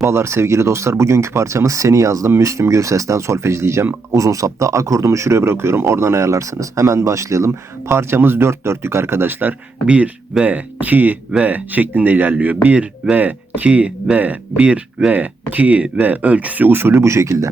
Merhabalar sevgili dostlar. Bugünkü parçamız Seni yazdım. Müslüm Gürses'ten solfejleyeceğim. Uzun sapta akordumu şuraya bırakıyorum. Oradan ayarlarsınız. Hemen başlayalım. Parçamız dört dörtlük arkadaşlar. 1 ve 2 ve şeklinde ilerliyor. 1 ve 2 ve 1 ve 2 ve ölçüsü usulü bu şekilde.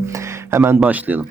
Hemen başlayalım.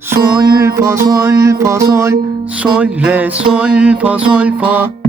Sol fa sol fa sol sol re sol fa sol fa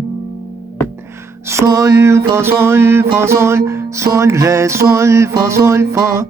Sol fa sol fa sol sol re sol fa sol fa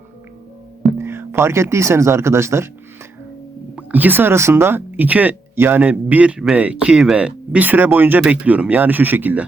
Fark ettiyseniz arkadaşlar ikisi arasında iki yani bir ve iki ve bir süre boyunca bekliyorum. Yani şu şekilde.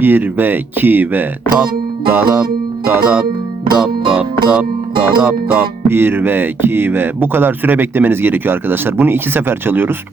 Bir ve iki ve tap da da da da dap dap dap da dap dap bir ve iki ve bu kadar süre beklemeniz gerekiyor arkadaşlar. Bunu iki sefer çalıyoruz.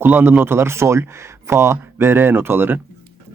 Kullandığım notalar sol, fa ve re notaları.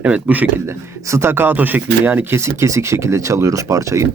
Evet bu şekilde. Staccato şeklinde yani kesik kesik şekilde çalıyoruz parçayı.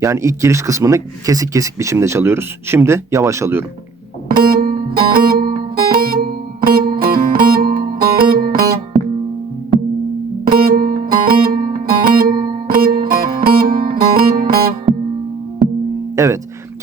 Yani ilk giriş kısmını kesik kesik biçimde çalıyoruz. Şimdi yavaş alıyorum.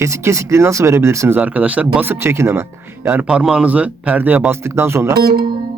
Kesik kesikliği nasıl verebilirsiniz arkadaşlar? Basıp çekin hemen. Yani parmağınızı perdeye bastıktan sonra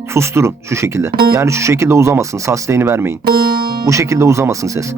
susturun şu şekilde. Yani şu şekilde uzamasın. Sustain'i vermeyin. Bu şekilde uzamasın ses.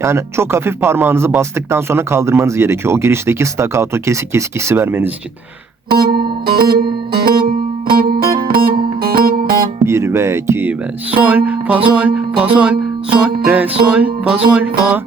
Yani çok hafif parmağınızı bastıktan sonra kaldırmanız gerekiyor. O girişteki staccato kesik kesik hissi vermeniz için. Bir ve iki ve sol fa sol fa sol sol re sol fa sol fa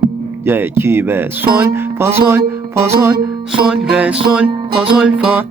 ye iki ve sol fa sol fa sol sol re sol fa sol fa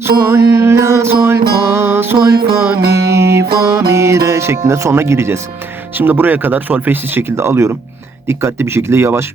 sol la sol fa sol fa mi fa mi re şeklinde sonra gireceğiz. Şimdi buraya kadar solfejsiz şekilde alıyorum. Dikkatli bir şekilde yavaş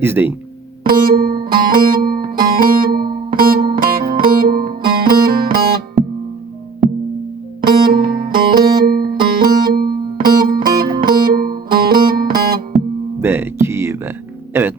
izleyin. ve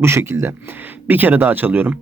bu şekilde. Bir kere daha çalıyorum.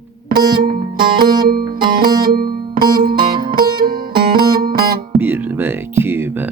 Bir ve iki ve.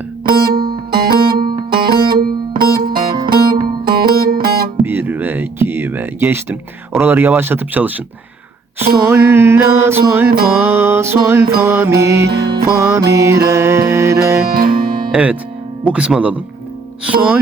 Bir ve iki ve. Geçtim. Oraları yavaşlatıp çalışın. Sol la sol fa sol fa mi fa mi re re. Evet bu kısmı alalım. Sol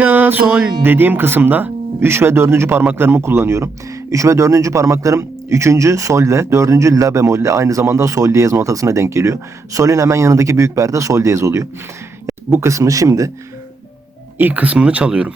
la sol dediğim kısımda 3 ve 4. parmaklarımı kullanıyorum. 3 ve 4. parmaklarım 3. solde, 4. la bemolde aynı zamanda sol diyez notasına denk geliyor. Solün hemen yanındaki büyük perde sol diyez oluyor. Bu kısmı şimdi ilk kısmını çalıyorum.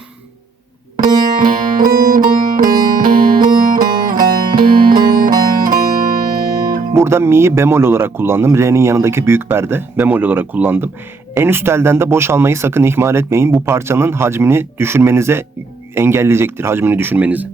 Burada mi'yi bemol olarak kullandım. Re'nin yanındaki büyük perde bemol olarak kullandım. En üst telden de boş almayı sakın ihmal etmeyin. Bu parçanın hacmini düşürmenize engelleyecektir hacmini düşürmenizi.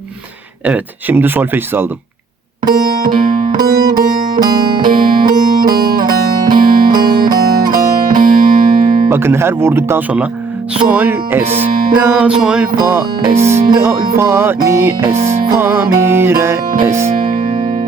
Evet şimdi solfejsiz aldım. Bakın her vurduktan sonra sol es la sol fa es la fa mi es fa mi re es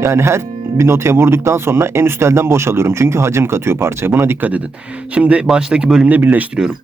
yani her bir notaya vurduktan sonra en üst telden boş alıyorum. Çünkü hacim katıyor parçaya. Buna dikkat edin. Şimdi baştaki bölümle birleştiriyorum.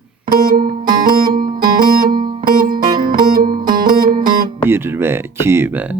Bir ve iki ve.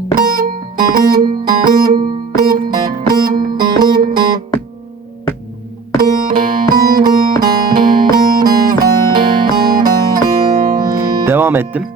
Devam ettim.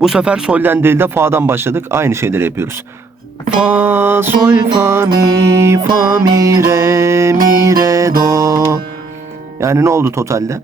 Bu sefer solden değil de fa'dan başladık. Aynı şeyleri yapıyoruz. Fa sol fa mi fa mi re mi re do. Yani ne oldu totalde?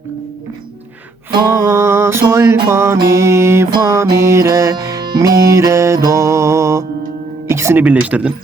Fa sol fa mi fa mi re mi re do. İkisini birleştirdim.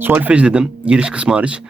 Solfej dedim giriş kısmı hariç.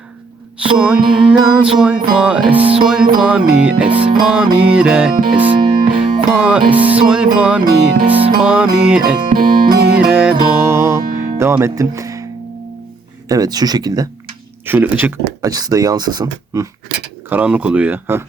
Sol la sol fa es sol fa mi es fa mi re es fa es sol fa mi es fa mi es mi re do. Devam ettim. Evet şu şekilde. Şöyle ışık açısı da yansısın. Hı. Karanlık oluyor ya. Heh.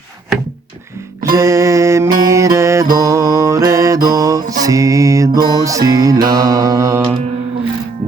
Re mi re do re do si do si la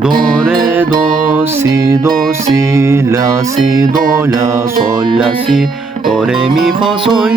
Do re do si do si la si do la sol la si do re mi fa sol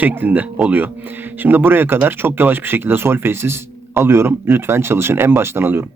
şeklinde oluyor. Şimdi buraya kadar çok yavaş bir şekilde solfejsiz alıyorum. Lütfen çalışın. En baştan alıyorum.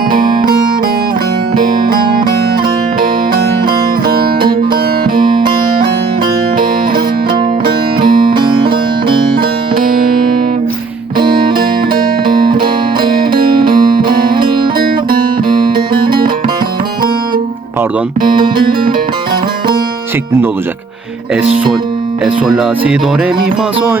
Şeklinde olacak. Es sol es sol la si do re mi fa sol.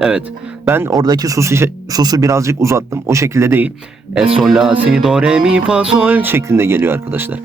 Evet. Ben oradaki susu, susu birazcık uzattım. O şekilde değil. Es sol la si do re mi fa sol şeklinde geliyor arkadaşlar.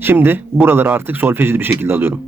Şimdi buraları artık solfejli bir şekilde alıyorum.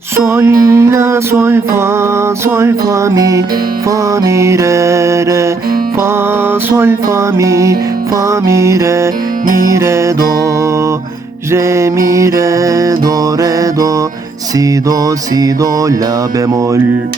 Sol la sol fa sol fa mi fa mi re re fa sol fa mi fa mi re mi re do re mi re do re do si do si do la bemol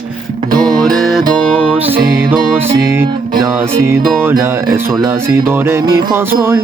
do re do si do si la si do la e sol la si do re mi fa sol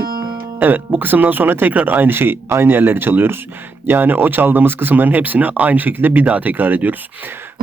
Evet bu kısımdan sonra tekrar aynı şey aynı yerleri çalıyoruz. Yani o çaldığımız kısımların hepsini aynı şekilde bir daha tekrar ediyoruz.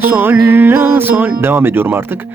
Sol la sol devam ediyorum artık.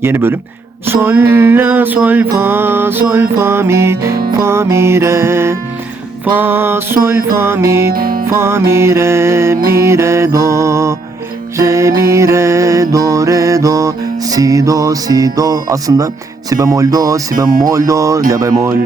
Yeni bölüm. Sol la sol fa sol fa mi fa mi re fa sol fa mi fa mi re mi re do. Re mi re do re do. Si do si do. Aslında si bemol do si bemol do la bemol.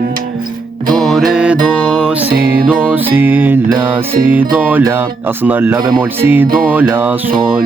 Do re do si do si la si do la. Aslında la bemol si do la sol.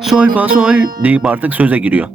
Sol fa sol deyip artık söze giriyor.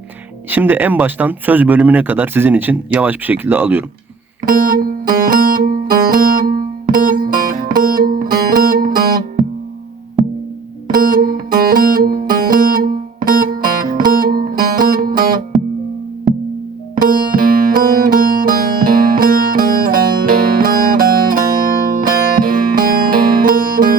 Şimdi en baştan söz bölümüne kadar sizin için yavaş bir şekilde alıyorum.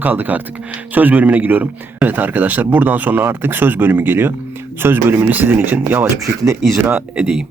Kaldık artık. Söz bölümüne giriyorum. Evet arkadaşlar buradan sonra artık söz bölümü geliyor. Söz bölümünü sizin için yavaş bir şekilde icra edeyim.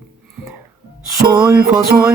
Sol fa sol.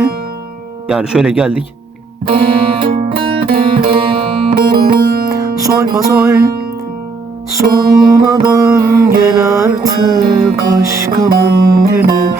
Yani şöyle geldik. Sol fa sol. Solmadan gel artık aşkımın günü.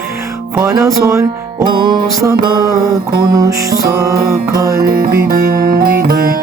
Fa la sol olsa da konuşsa kalbimin dili.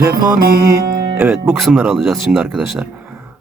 Re fa mi. Evet bu kısımları alacağız şimdi arkadaşlar.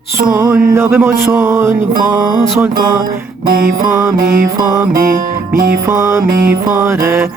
Sol la bemol sol fa sol fa mi fa mi fa mi mi fa mi fa re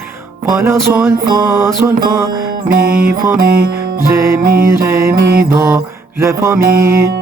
fa la sol fa sol fa mi fa mi re mi re mi do re fa mi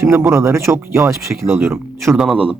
Şimdi buraları çok yavaş bir şekilde alıyorum. Şuradan alalım.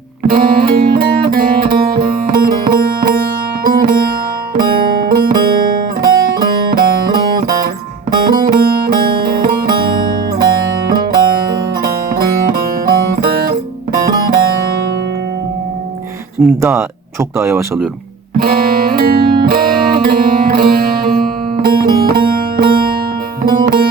Daha çok daha yavaş alıyorum.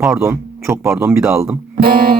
Pardon, çok pardon bir daha aldım. Devam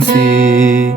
si.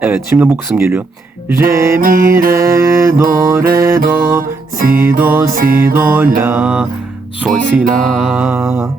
Evet şimdi bu kısım geliyor. Re mi re do re do si do si do la sol si la.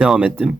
Devam ettim.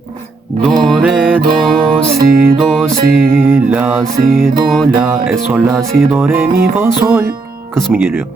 Do re do si do si la si do la e sol la si do re mi fa sol kısmı geliyor.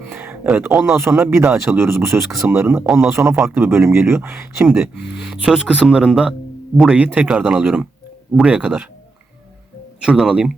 Evet ondan sonra bir daha çalıyoruz bu söz kısımlarını. Ondan sonra farklı bir bölüm geliyor. Şimdi söz kısımlarında burayı tekrardan alıyorum. Buraya kadar. Şuradan alayım.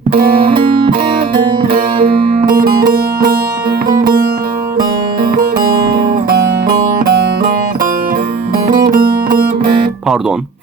Pardon.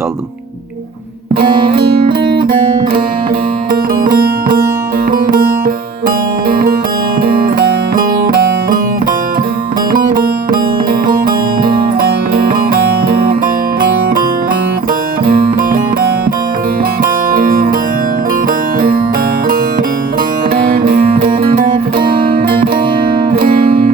Aldım.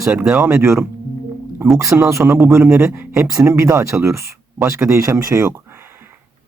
Arkadaşlar devam ediyorum. Bu kısımdan sonra bu bölümleri hepsinin bir daha çalıyoruz. Başka değişen bir şey yok.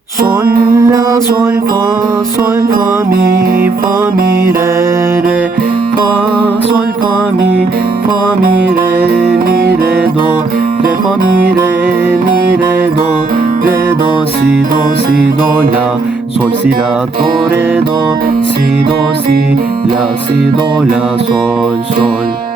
Sol la sol fa sol fa mi fa mi re re. Fa sol fa mi fa mi re mi re do. Re fa mi re mi re do. Re do si do si do la. Sol si la do re do. Si do si la si do la. Sol sol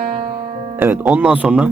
Evet ondan sonra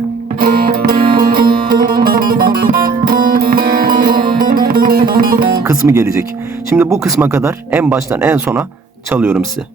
kısmı gelecek. Şimdi bu kısma kadar en baştan en sona çalıyorum size.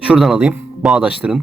Şuradan alayım. Bağdaştırın.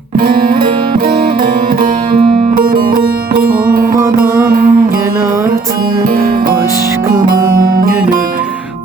Solmadan gel artık aşkımın gülü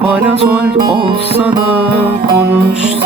Parasol olsa da konuşsa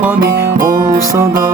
fa mi olsa da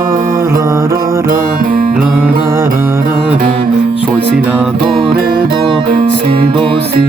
la ra ra la ra ra ra ra. Sol si la do re do si do si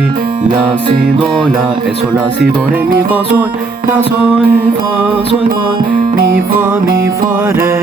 la si do la e la si do re mi fa sol la sol fa sol fa mi fa mi fa re.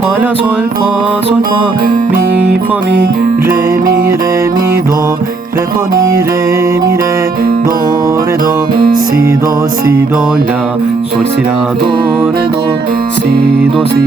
Fa la sol fa sol fa mi fa mi re mi re mi do re fa mi re mi re do re do si do si do la sol si la do re do si do si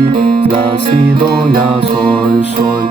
la si do la sol sol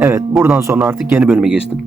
Evet buradan sonra artık yeni bölüme geçtim.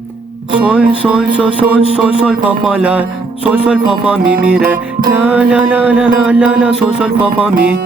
Sol sol sol sol sol sol fa fa la sol sol fa fa mi mi re la la la la la la la sol sol fa fa mi.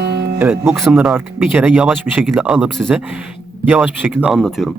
Evet bu kısımları artık bir kere yavaş bir şekilde alıp size yavaş bir şekilde anlatıyorum.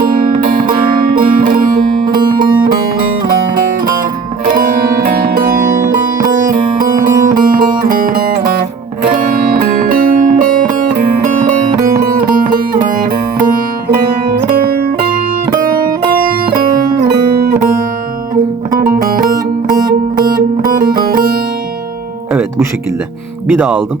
şekilde. Bir daha aldım.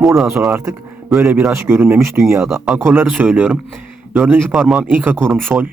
Buradan sonra artık böyle bir aşk görülmemiş dünyada. Akorları söylüyorum. Dördüncü parmağım ilk akorum sol.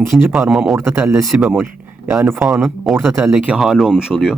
İkinci parmağım orta telde si bemol. Yani fa'nın orta teldeki hali olmuş oluyor.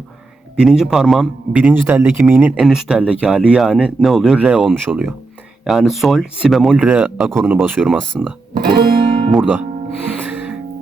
Birinci parmağım birinci teldeki mi'nin en üst teldeki hali yani ne oluyor? Re olmuş oluyor. Yani sol, si bemol, re akorunu basıyorum aslında. Burada.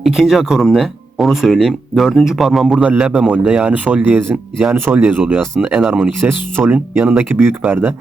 İkinci akorum ne? Onu söyleyeyim. Dördüncü parmağım burada la bemolde yani sol diyezin yani sol diyez oluyor aslında en armonik ses. Solün yanındaki büyük perde.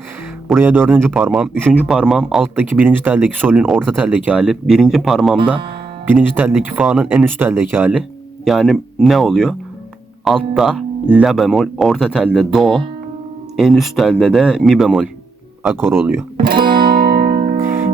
Buraya dördüncü parmağım. Üçüncü parmağım alttaki birinci teldeki solün orta teldeki hali. Birinci parmağımda birinci teldeki fa'nın en üst teldeki hali. Yani ne oluyor? Altta la bemol, orta telde do, en üst telde de mi bemol akor oluyor.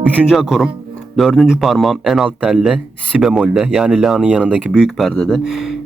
Üçüncü akorum. Dördüncü parmağım en alt telle si bemolde yani la'nın yanındaki büyük perdede.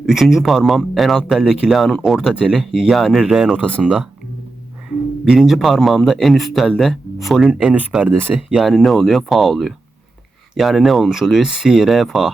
Üçüncü parmağım en alt teldeki la'nın orta teli yani re notasında. Birinci parmağımda en üst telde solün en üst perdesi yani ne oluyor? Fa oluyor. Yani ne olmuş oluyor? Si, re, fa.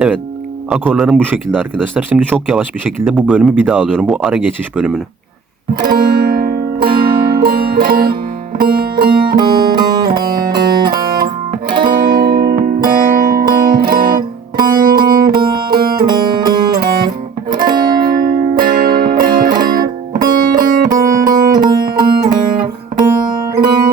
Evet. Akorlarım bu şekilde arkadaşlar. Şimdi çok yavaş bir şekilde bu bölümü bir daha alıyorum. Bu ara geçiş bölümünü.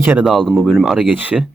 Bir kere daha aldım bu bölümü ara geçişi.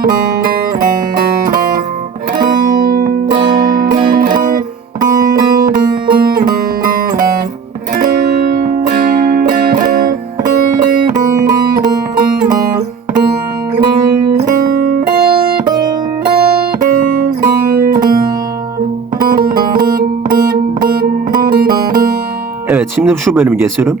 Evet şimdi şu bölümü kesiyorum.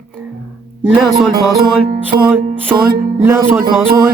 La sol fa sol sol sol la sol fa sol.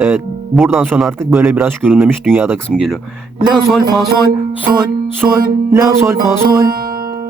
Evet buradan sonra artık böyle biraz görünmemiş dünyada kısım geliyor. La sol fa sol sol sol la sol fa sol.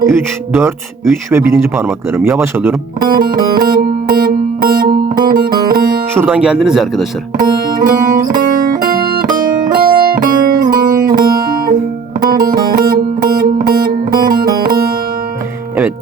3 4 3 ve birinci parmaklarım yavaş alıyorum. Şuradan geldiniz ya arkadaşlar.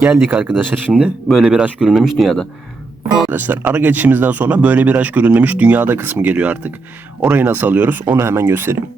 Geldik arkadaşlar şimdi. Böyle bir aşk görülmemiş dünyada. Arkadaşlar ara geçişimizden sonra böyle bir aşk görülmemiş dünyada kısmı geliyor artık. Orayı nasıl alıyoruz onu hemen göstereyim.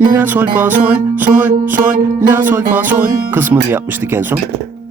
La sol fa sol sol sol la sol fa sol kısmını yapmıştık en son.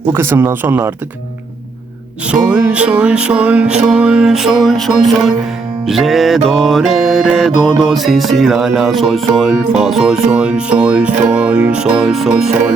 Bu kısımdan sonra artık sol sol sol sol sol sol sol Re do re re do do si si la la sol sol fa sol sol sol sol sol sol sol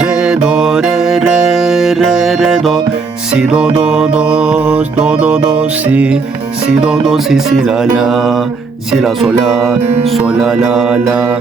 Re do re re re re do si do do do do do do si si do do si si la la si la sol la sol la la la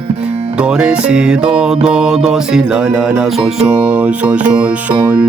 do re si do do do si la la la sol sol sol sol sol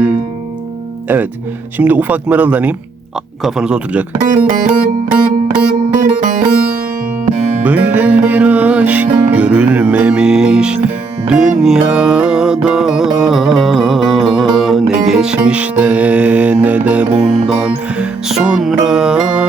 Evet. Şimdi ufak mırıldanayım. Kafanıza oturacak. Böyle bir aşk görülmemiş dünyada geçmişte ne de bundan sonra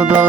da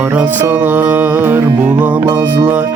Arasalar bulamazlar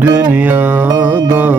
dünyada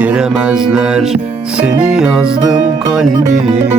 Giremezler seni yazdım kalbime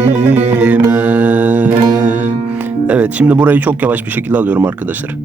Evet şimdi burayı çok yavaş bir şekilde alıyorum arkadaşlar.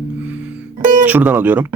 Şuradan alıyorum.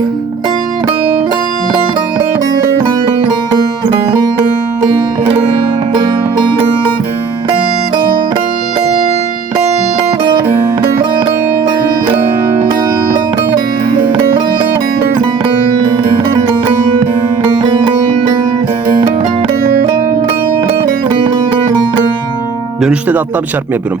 Dönüşte de hatta bir çarpma yapıyorum.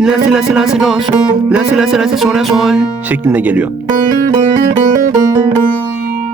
La si la si la si do sol, la si la si la si sol sol şeklinde geliyor.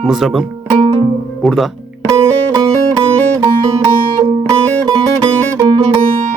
Mızrabım burada.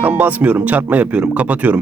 Tam basmıyorum, çarpma yapıyorum, kapatıyorum.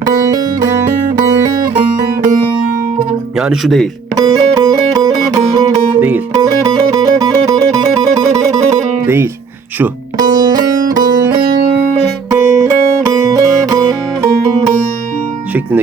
Yani şu. Değil.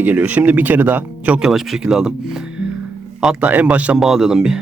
Geliyor. Şimdi bir kere daha çok yavaş bir şekilde aldım. Hatta en baştan bağlayalım bir.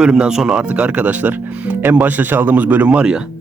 Bölümden sonra artık arkadaşlar en başta çaldığımız bölüm var ya.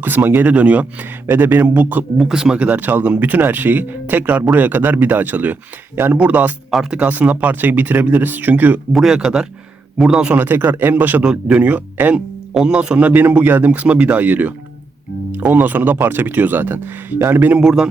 Kısma geri dönüyor ve de benim bu bu kısma kadar çaldığım bütün her şeyi tekrar buraya kadar bir daha çalıyor. Yani burada artık aslında parçayı bitirebiliriz. Çünkü buraya kadar buradan sonra tekrar en başa dö- dönüyor. En ondan sonra benim bu geldiğim kısma bir daha geliyor. Ondan sonra da parça bitiyor zaten. Yani benim buradan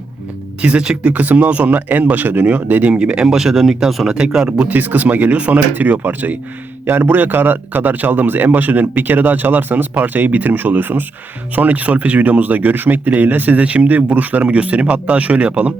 tize çıktığı kısımdan sonra en başa dönüyor. Dediğim gibi en başa döndükten sonra tekrar bu tiz kısma geliyor sonra bitiriyor parçayı. Yani buraya kadar çaldığımız en başa dönüp bir kere daha çalarsanız parçayı bitirmiş oluyorsunuz. Sonraki solfej videomuzda görüşmek dileğiyle size şimdi vuruşlarımı göstereyim. Hatta şöyle yapalım.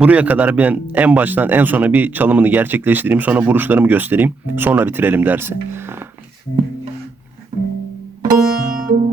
Buraya kadar ben en baştan en sona bir çalımını gerçekleştireyim. Sonra vuruşlarımı göstereyim. Sonra bitirelim dersi.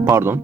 Pardon.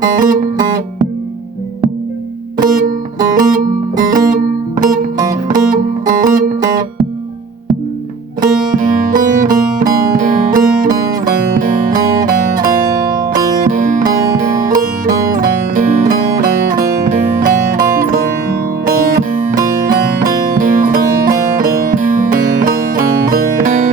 Şimdi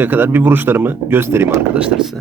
buraya kadar bir vuruşlarımı göstereyim arkadaşlar size.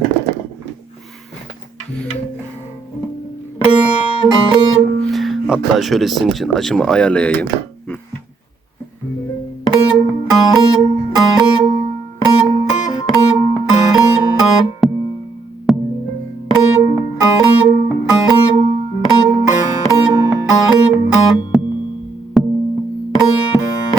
Hatta şöyle sizin için açımı ayarlayayım.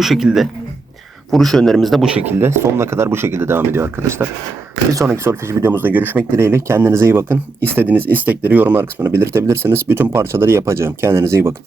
Bu şekilde. Vuruş yönlerimiz de bu şekilde. Sonuna kadar bu şekilde devam ediyor arkadaşlar. Bir sonraki solfej videomuzda görüşmek dileğiyle. Kendinize iyi bakın. İstediğiniz istekleri yorumlar kısmına belirtebilirsiniz. Bütün parçaları yapacağım. Kendinize iyi bakın.